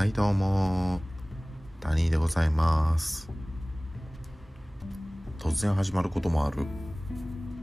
はいどうも谷でございます。突然始まることもある。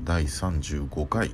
第35回。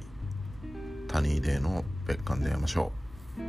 谷での別館で会いましょう、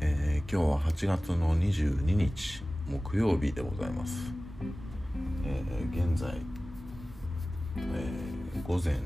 えー、今日は8月の22日木曜日でございます、えー、現在、えー、午前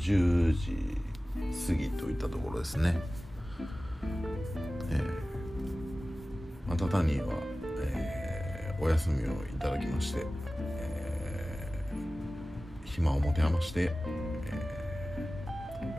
10時過ぎといったところですね、えー、またタニーは、えー、お休みをいただきまして、えー、暇を持て余して、え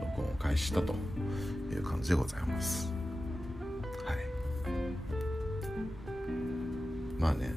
ー、録音を開始したという感じでございます。はい。まあね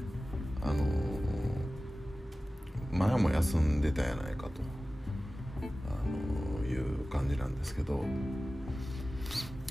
あのー、前も休んでたやないかとあのいう感じなんですけど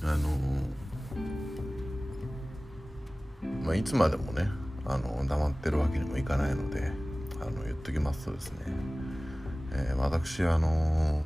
あのまあいつまでもねあの黙ってるわけにもいかないのであの言っときますとですね、えー、私あの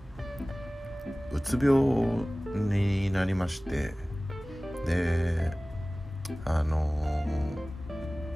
うつ病になりましてであの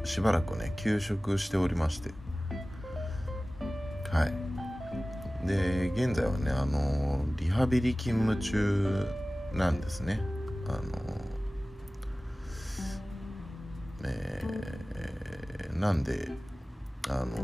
しばらくね休職しておりましてはい。で現在はねあのリハビリ勤務中なんですね。あのえー、なんであの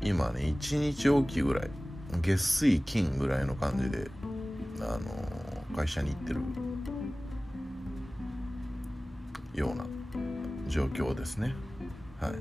今ね1日おきぐらい月水金ぐらいの感じであの会社に行ってるような状況ですね。はい。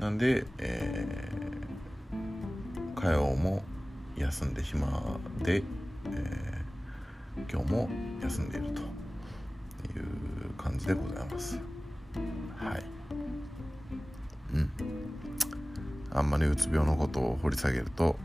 なんで、えー火曜も休んで暇で、えー、今日も休んでいると。感じでございます。はい。うん。あんまりうつ病のことを掘り下げると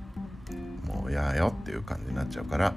もうやよっていう感じになっちゃうから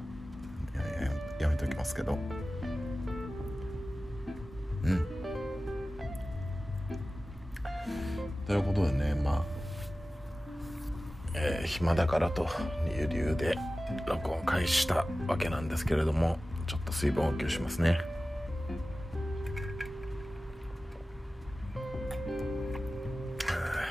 やややめときますけど。うん。ということでねまあえー、暇だからという理由で録音開始したわけなんですけれどもちょっと水分補給しますね。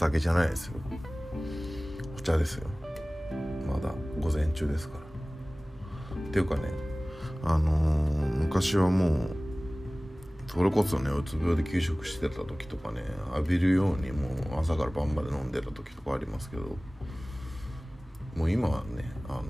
酒じゃないですよ。お茶ですよ。まだ午前中ですから。っていうかねあのー、昔はもうそれこそねうつ病で休職してた時とかね浴びるようにもう朝から晩まで飲んでた時とかありますけどもう今はねあの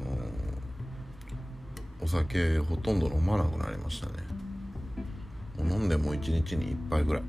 お酒ほとんど飲まなくなりましたね。もう飲んでも1日に1杯ぐらい。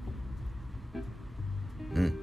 うん。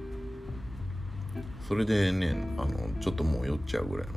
それでねあのちょっともう酔っちゃうぐらいの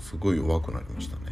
すごい弱くなりましたね。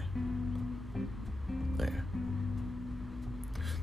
ね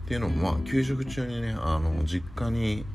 っていうのもまあ給食中にねあの実家に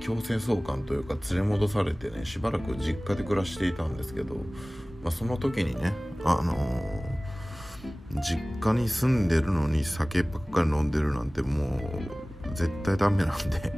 強制送還というか連れ戻されてねしばらく実家で暮らしていたんですけど、まあ、その時にねあのー、実家に住んでるのに酒ばっかり飲んでるなんてもう絶対ダメなんで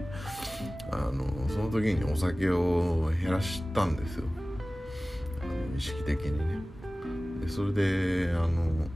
あの、その時にお酒を減らしたんですよあの意識的にねでそれであの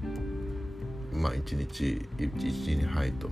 まあ1日12杯と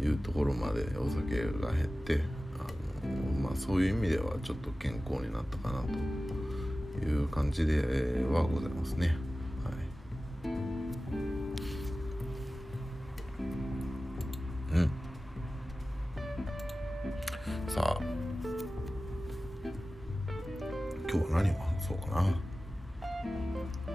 いうところまでお酒が減ってあの、まあ、そういう意味ではちょっと健康になったかなという感じではございますね。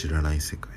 知らない世界。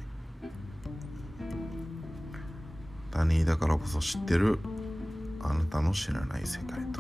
タニーだからこそ知ってる。あなたの知らない世界と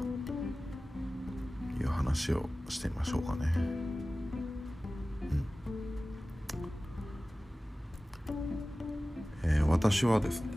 いう話をしてみましょうかね。うん、えー。私はですね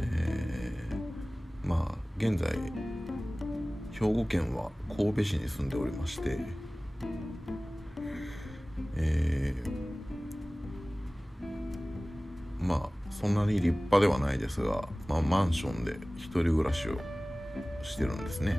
えー、まあ現在兵庫県は神戸市に住んでおりまして、そんなに立派ではないですが、まあ、マンションで一人暮らしをしてるんですね、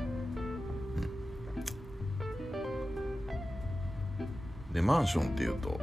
うん、でマンションっていうと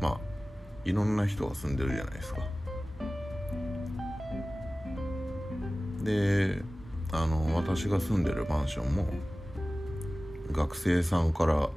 まあいろんな人が住んでるじゃないですか。であの私が住んでるマンションも学生さんから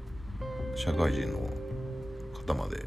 社会人の方まで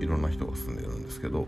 いろんな人が住んでるんですけど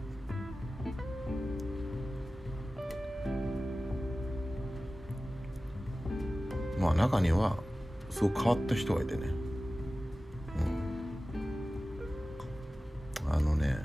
まあ中にはすごく変わった人がいてね、うん、あのね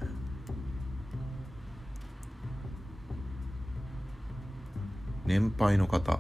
年配の方。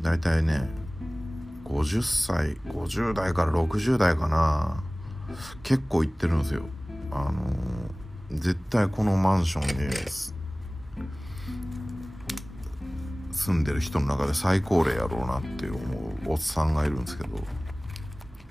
大体ね50歳50代から60代かな。結構行ってるんですよ。あの絶対このマンションで住んでる人の中で最高齢やろうなって思うおっさんがいるんですけど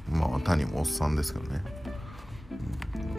まあ谷もおっさんですけどね、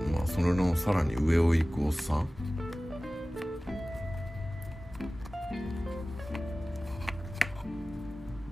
うん、まあそれのさらに上を行くおっさん。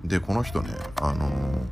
でこの人ねあのー、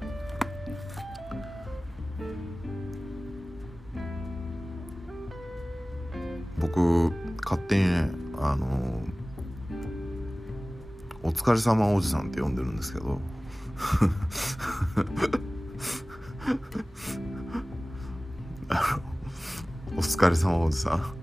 僕勝手にねあの、お疲れ様おじさんって呼んでるんですけど。お疲れ様おじさん。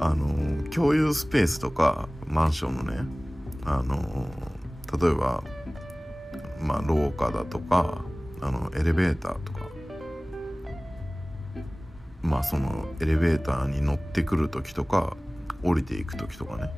あの共有スペースとかマンションのねあの例えば、まあ、廊下だとかあのエレベーターとか。まあそのエレベーターに乗ってくる時とか降りていく時とかね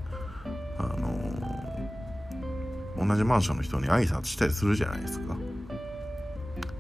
あの同じマンションの人に挨拶したりするじゃないですか。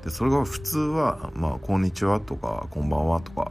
でそれが普通は「まあ、こんにちは」とか「こんばんは」とか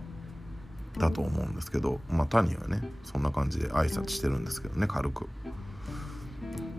だと思うんですけどまあ谷はねそんな感じで挨拶してるんですけどね軽く。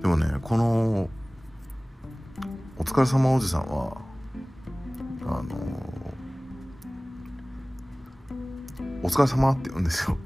でもねこのお疲れ様おじさんはあのお疲れ様って言うんですよ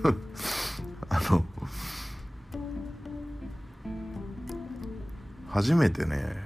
あの初めてね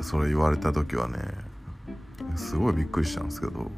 それ言われた時はねすごいびっくりしたんですけど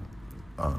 あの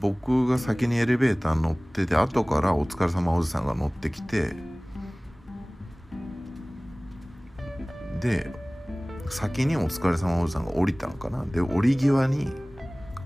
僕が先にエレベーター乗ってて後からお疲れ様おじさんが乗ってきてで先にお疲れ様おじさんが降りたのかな。で降り際に「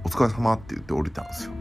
お疲れ様って言って降りたんですよ。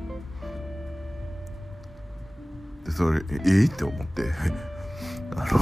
でそれええ？って思って。あの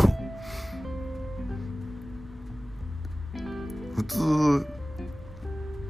普通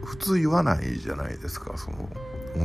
普通言わないじゃないですか。その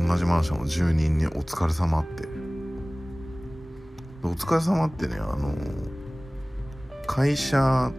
同じマンションの住人に「お疲れ様って。お疲れ様ってねあの会社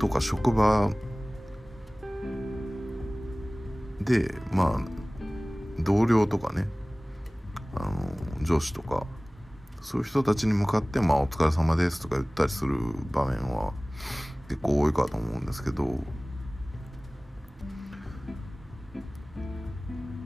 とか職場でまあ同僚とかねあの上司とかそういう人たちに向かって「まあ、お疲れ様です」とか言ったりする場面は結構多いかと思うんですけど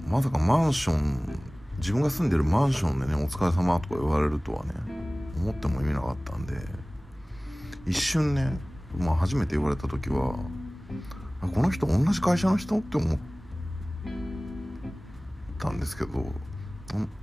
まさかマンション自分が住んでるマンションでね「お疲れ様とか言われるとはね思っても意味なかったんで一瞬ね、まあ、初めて言われた時はこの人同じ会社の人って思ったんですけど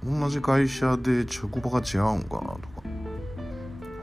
同じ会社で職場が違うんかなとか。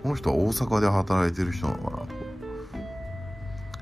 この人は大阪で働いてる人なのかなとか。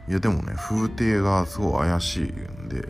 いやでもね風景がすごい怪しいんで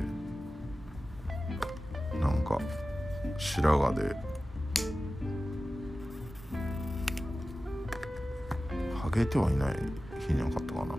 なんか白髪で。ハゲてはいない日なかったかな。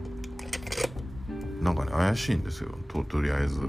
なんかね怪しいんですよ。ととりあえず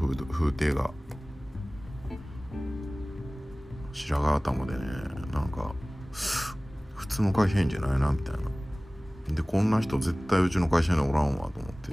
風風景が。白髪頭でねなんか普通の会社員じゃないなみたいな。でこんな人絶対うちの会社におらんわと思って。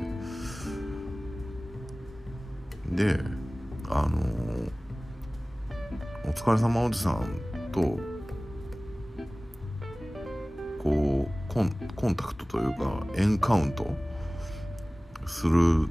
であのーお疲れ様おじさんとこうコンコンタクトというかエンカウントする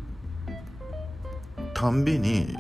たんびに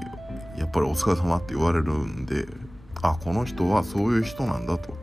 やっぱり「お疲れ様って言われるんであこの人はそういう人なんだと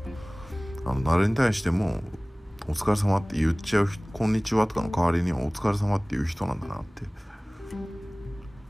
あの誰に対しても「お疲れ様って言っちゃう「こんにちは」とかの代わりに「お疲れ様っていう人なんだなって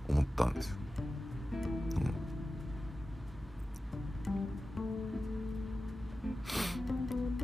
思ったんですよ。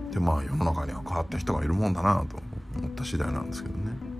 うん、でまあ世の中には変わった人がいるもんだなと思った次第なんですけどね。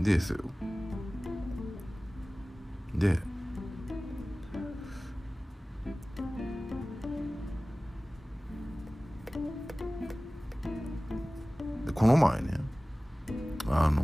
でですよでこの前ねあの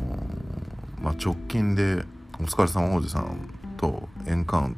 まあ、直近で「お疲れ様おじさん」とエンカウン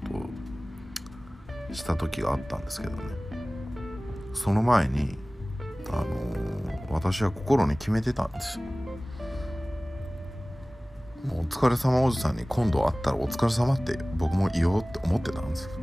トした時があったんですけどね。その前にあの私は心に決めてたんですよ。もうお疲れ様おじさんに今度会ったらお疲れ様って僕も言おうって思ってたんですよ。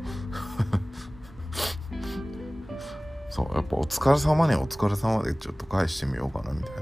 そうやっぱお疲れ様にお疲れ様でちょっと返してみようかなみたい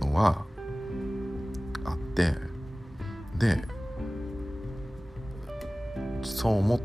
なのがあってでそう思っ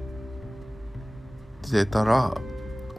てたら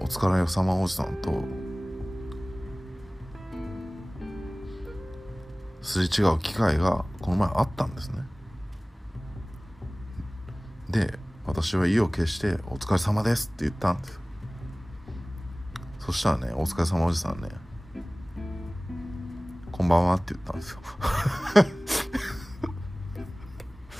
お疲れ様おじさんとすれ違う機会がこの前あったんですね。で私は意を決して「お疲れ様です」って言ったんです。そしたらね「お疲れ様おじさんねこんばんは」って言ったんですよ。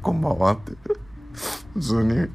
こんばんはって。普通に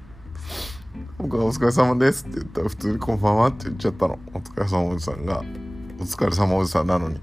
「僕はお疲れ様です」って言ったら普通に「こんばんは」って言っちゃったの。お疲れ様おじさんがお疲れ様おじさんなのに。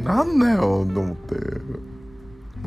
なんだよと思って。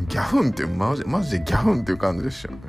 ギャフンってマジマジでギャフンっていう感じでしたよね。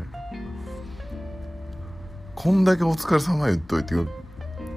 こんだけお疲れ様言っといて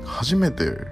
初めて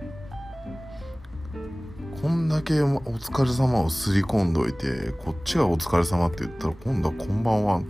こんだけお疲れ様をすり込んどいてこっちがお疲れ様って言ったら今度はこんばんは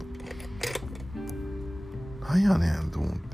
なんやねんと思って。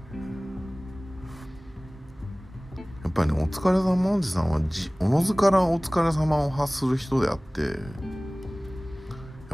ぱりねお疲れ様おじさんはじおのずからお疲れ様を発する人であってや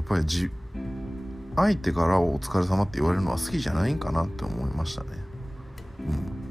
っぱりじ相手からお疲れ様って言われるのは好きじゃないんかなって思いましたね。うん。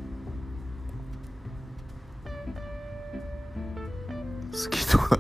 好きとか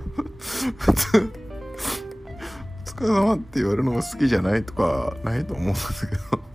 普通 お疲れ様って言われるのが好きじゃないとかないと思うんですけど。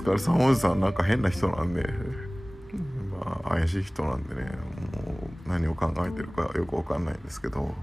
お疲れ様おじさんなんか変な人なんで。まあ怪しい人なんでね。もう何を考えてるかよくわかんないんですけど。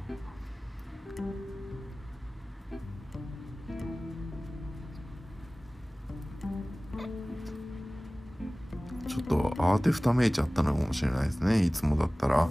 ちょっと慌てふためいちゃったのかもしれないですね。いつもだったら。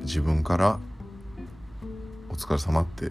自分から「お疲れ様って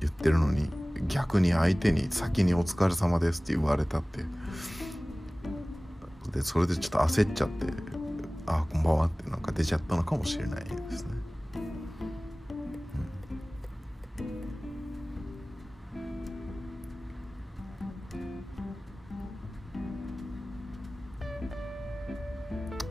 言ってるのに。逆に相手に先に「お疲れ様です」って言われたって。でそれでちょっと焦っちゃって「あこんばんは」ってなんか出ちゃったのかもしれないですね。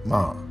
うん、まあ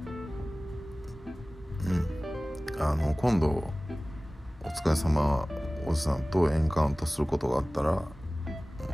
うん。あの今度お疲れ様おじさんとエンカウントすることがあったら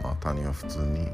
まあ谷は普通に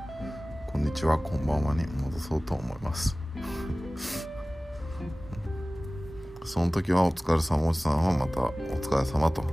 「こんにちはこんばんは」に戻そうと思います。その時はお疲れ様おじさんはまたお疲れ様と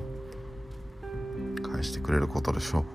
返してくれることでしょう。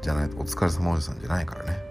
じゃないとお疲れ様おじさんじゃないからね。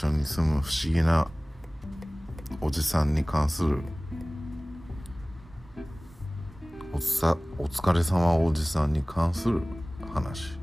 ションに住む不思議なおじさんに関するおつさお疲れ様おじさんに関する話。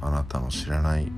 あなたの知らない？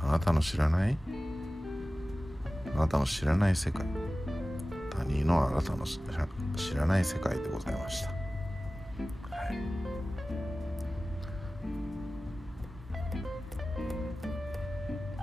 あなたの知らない？あなたの知らない世界。他人のあなたの知らない世界でございました、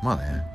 まあね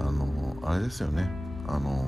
あのあれですよねあの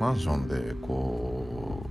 マンションでこ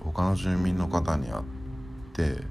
う他の住民の方に会って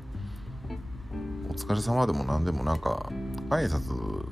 「お疲れ様でも何でもなんか挨拶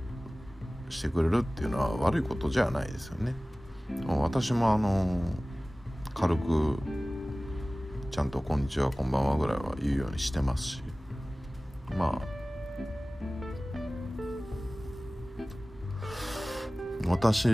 してくれるっていうのは悪いことじゃないですよね。私もあの軽くちゃんと「こんにちはこんばんは」ぐらいは言うようにしてますしまあ私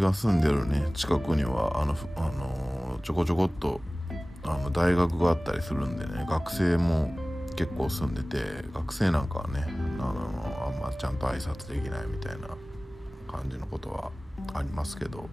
が住んでるね近くにはあのあのちょこちょこっとあの大学があったりするんでね学生も結構住んでて学生なんかはねあのあんまちゃんと挨拶できないみたいな感じのことはありますけど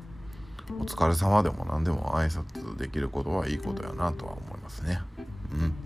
お疲れ様でも何でも挨拶できることはいいことやなとは思いますね。うん。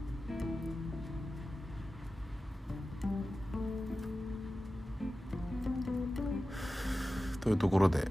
というところで。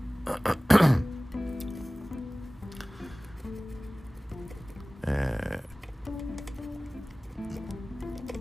え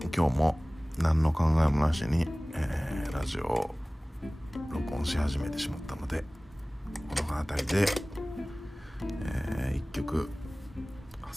ー、今日も何の考えもなしに、えー、ラジオを録音し始めてしまったのでこの辺りで、えー、一曲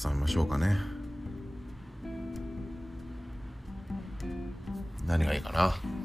挟みましょうかね。何がいいかな。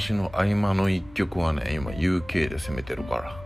話の合間の一曲はね今 UK で攻めてるから。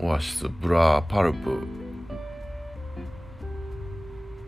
オアシスブラーパルプ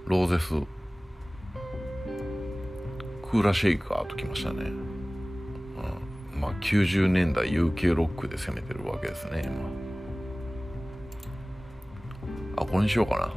ローゼズ。クーラシェイカーときましたね、うん、まあ90年代 UK ロックで攻めてるわけですね今。あこれにしようかな。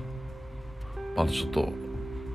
まだちょっと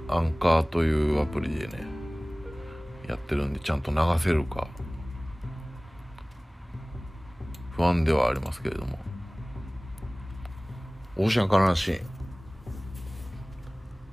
アンカーというアプリでね。やってるんでちゃんと流せるか。不安ではありますけれども。オーシャンカラーシーン。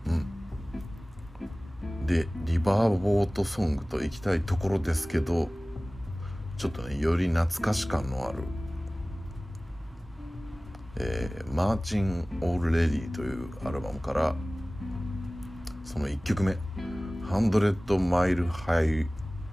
うん。でリバーボートソングといきたいところですけどちょっとねより懐かし感のある。えー、マーチン・オールレディというアルバムからその1曲目「ハンドレッド・マイル・ハイ・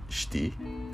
シティ」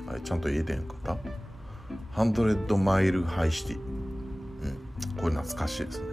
あれちゃんと言えてんかった「ハンドレッド・マイル・ハイ・シティ」うん。これ懐かしいですね。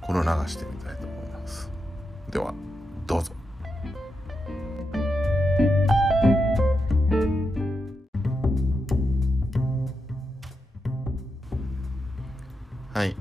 これを流してみたいと思います。ではどうぞ。はい。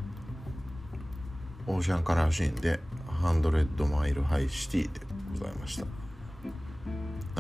オーシャンカラーシーンで「ハンドレッドマイルハイシティ」で。ございました。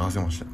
流せましたね。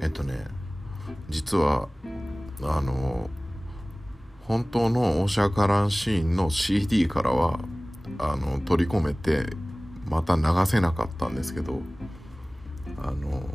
えっとね実はあの本当のオーシャンカラーシーンの CD からはあの取り込めてまた流せなかったんですけどあの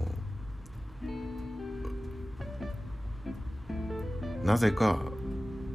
なぜか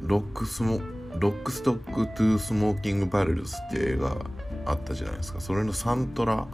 ロックスモロックストック・トゥ・スモーキング・バレルズって映画あったじゃないですか。それのサントラ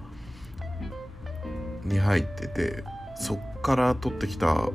に入っててそっから取ってきた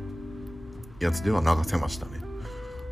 やつでは流せましたね。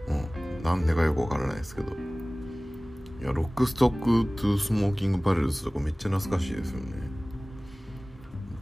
うん。なんでかよくわからないですけど。いやロックストック・トゥ・スモーキング・バレルズとかめっちゃ懐かしいですよね。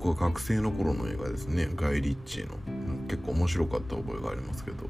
これ学生の頃の映画ですね。ガイ・リッチーの結構面白かった覚えがありますけど。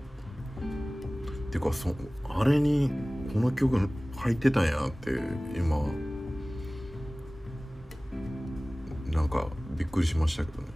ていうかそあれにこの曲入ってたんやって今なんかびっくりしましたけどね。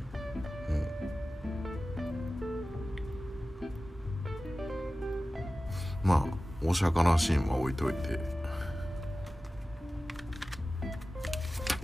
うん。まあおしゃかなシーンは置いといて。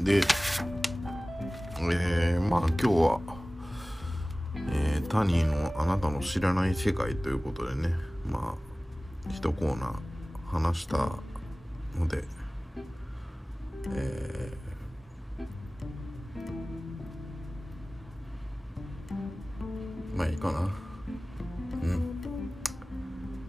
でえー、まあ今日は、えー、タニーのあなたの知らない世界ということでね。まあ一コーナー話したので、えー、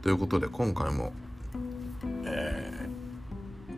ということで今回も、え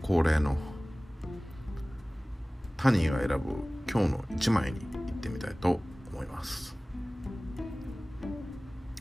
ー、恒例のタニーが選ぶ今日の1枚に行ってみたいと思います。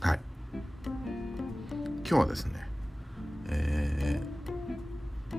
はい。今日はですねえー、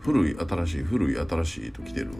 古い新しい古い新しいと来てる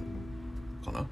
かな？うん。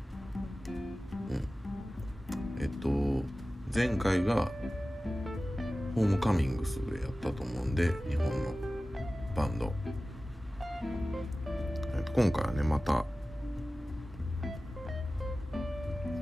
えっと前回がホームカミングスでやったと思うんで日本のバンド、えっと、今回はねまた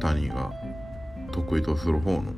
谷が得意とする方の、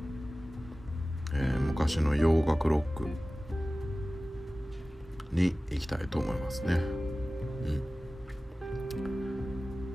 えー、昔の洋楽ロックに行きたいと思いますね。うん。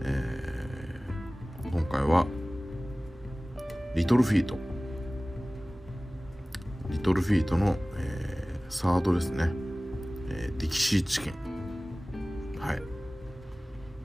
えー、今回はリトルフィート。リトルフィートの、えー、サードですね、えー、ディキシーチキン。はい。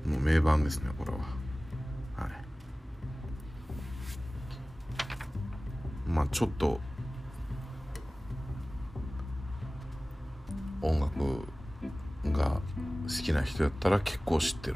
もう名盤ですねこれは。はい。まあちょっと音楽が好きな人やったら結構知ってる。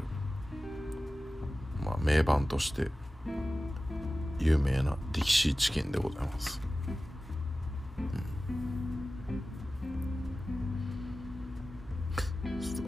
まあ名盤として有名なディキシーチキンでございます、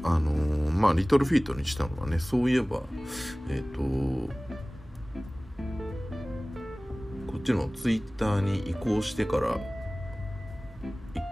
あのー、まあリトルフィートにしたのはねそういえばえっ、ー、とこっちのツイッターに移行してから1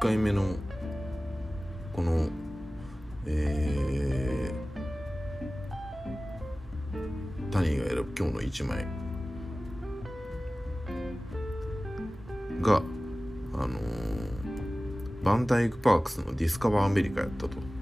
回目のこのえー、谷が選ぶ今日の1枚があのー、ヴァン・ダイク・パークスのディスカバーアメリカやったと。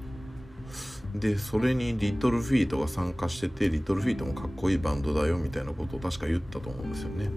でそれにリトルフィートが参加しててリトルフィートもかっこいいバンドだよみたいなことを確か言ったと思うんですよね、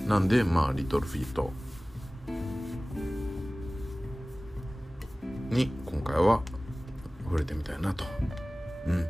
うん、なんでまあリトルフィートに今回は触れてみたいなと。うん。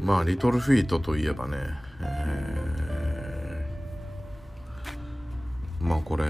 まあリトルフィートといえばね、えー、まあこれ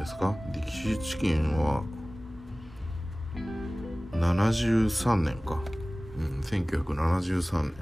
ですか？ディキシーチキンは73年かうん1973年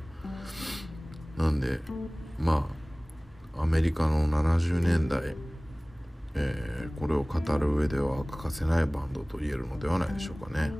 なんでまあアメリカの70年代えー、これを語る上では欠かせないバンドと言えるのではないでしょうかね。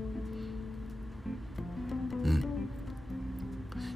うん。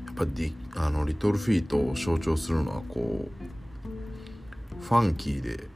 やっぱりあのリトルフィートを象徴するのはこうファンキーで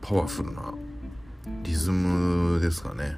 パワフルなリズムですかね。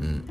うん。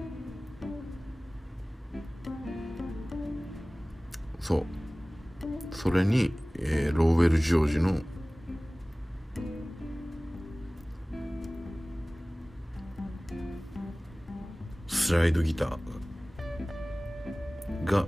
そう。それに、えー、ローウェル・ジョージのスライドギターが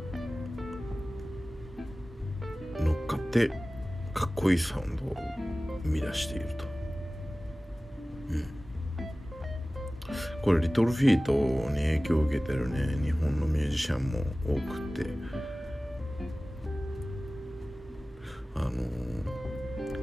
乗っかってかっこいいサウンドを生み出していると、これリトルフィートに影響を受けてるね。日本のミュージシャンも多くて。あの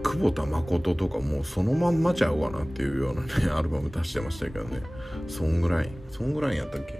久保田誠とかもうそのまんまちゃうかなっていうようなね アルバム出してましたけどね。そんぐらい。そんぐらいやったっけ？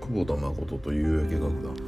久保田誠と夕焼け楽団。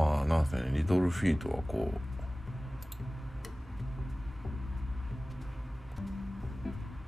まあなんせね。リトルフィートはこう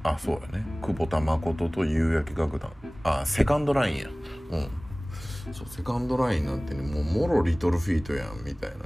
あそうやね。久保田誠と夕焼け楽団。あセカンドラインや。うん。そうセカンドラインなんてねもうもろリトルフィートやんみたいなね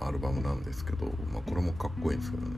アルバムなんですけど、まあ、これもかっこいいんですけどね。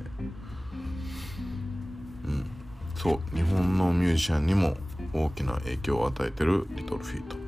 うん。そう日本のミュージシャンにも大きな影響を与えてるリトルフィート。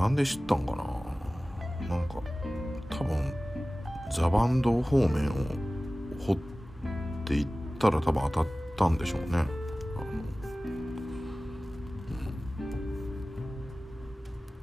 なんで知ったんかな？なんか多分ザバンド方面を掘っていったら多分当たったんでしょうね。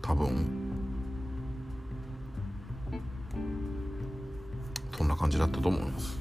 多分そんな感じだったと思います。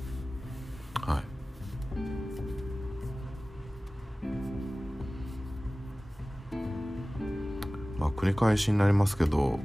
返しになりますけど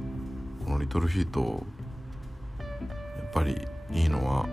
このリトルフィートやっぱりいいのは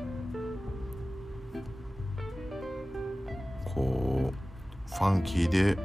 こうファンキーで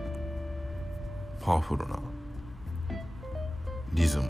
パワフルなリズム。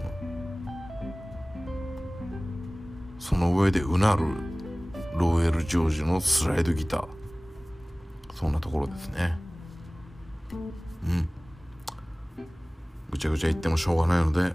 その上でうなるローエル・ジョージのスライドギター。そんなところですね。ちゃぐちゃ言ってもしょうがないので、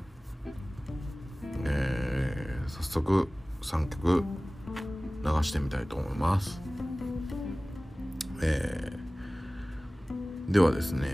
えー、早速3曲流してみたいと思います。えー、ではですね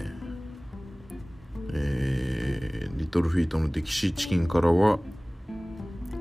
えー、リトルフィートのデキシーチキンからは、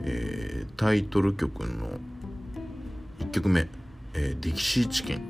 えー、タイトル曲の1曲目、えー、デキシーチキン。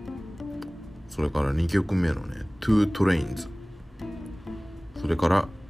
それから2曲目のね「トゥートレインズそれから「、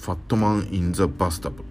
ファットマン・イン・ザ・バスタブ」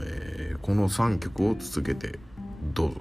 えー、この3曲を続けてどうぞ。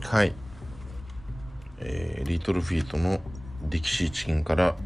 はい、えー、リトルフィートの「ディキシーチキン」から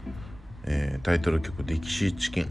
「えー、タイトル曲「ディキシーチキン」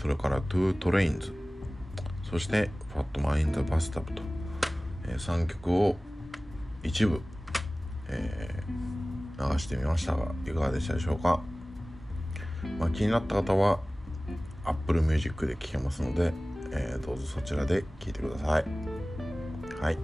それから「トゥートレインズ」そして「ファットマン・イン・ザ・バスタブ」と、3曲を一部、えー、流してみましたがいかがでしたでしょうか、まあ、気になった方は Apple Music で聴けますので、えー、どうぞそちらで聴いてください。はい。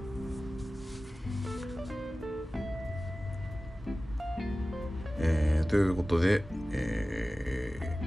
えー、ということで、え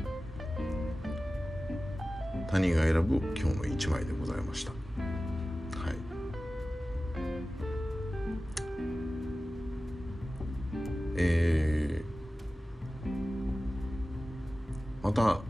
ー、谷が選ぶ今日の一枚でございました。えー、また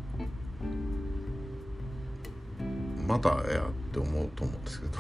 またやって思うと思うんですけど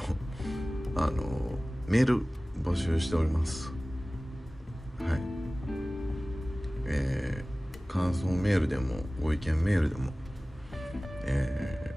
あのメール募集しております。はい。えー感想メールでもご意見メールでも、え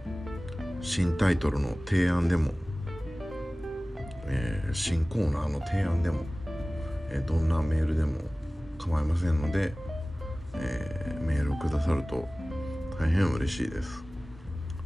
ー、新タイトルの提案でも、えー、新コーナーの提案でも、えー、どんなメールでも構いませんので、えメールをくださると大変嬉しいです。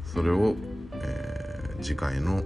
それを、え次回の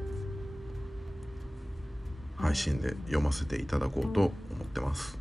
配信で読ませていただこうと思ってます。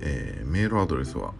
えー、メールアドレスは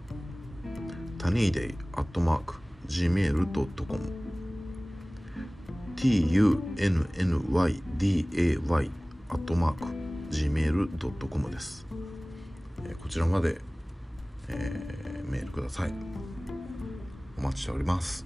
タニーデイアットマーク gmail.com tunnyday アットマーク gmail.com です、こちらまで、えー、メールください。お待ちしております。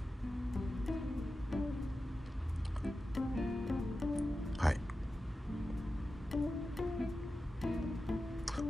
はい。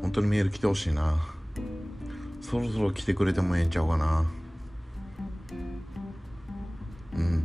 本当にメール来てほしいな。そろそろ来てくれてもええんちゃうかな。うん。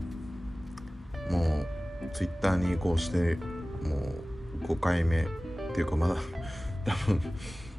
もうツイッターに移行してもう5回目っていうかまだ多分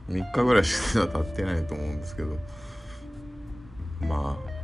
3日ぐらいしか経ってないと思うんですけど。まあ。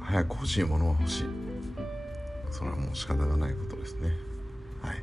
早く欲しいものは欲しい。それはもう仕方がないことですね。はい。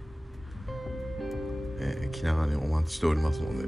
えー、気長にお待ちしておりますので。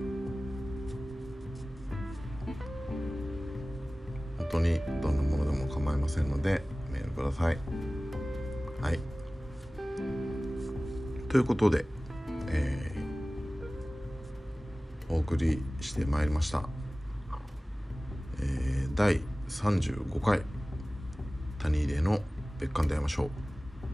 本当にどんなものでも構いませんのでメールください。はい。ということで、えー、お送りしてまいりました、えー、第35回谷入れの別館で会いましょう。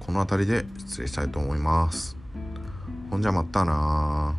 この辺りで失礼したいと思います。ほんじゃまったな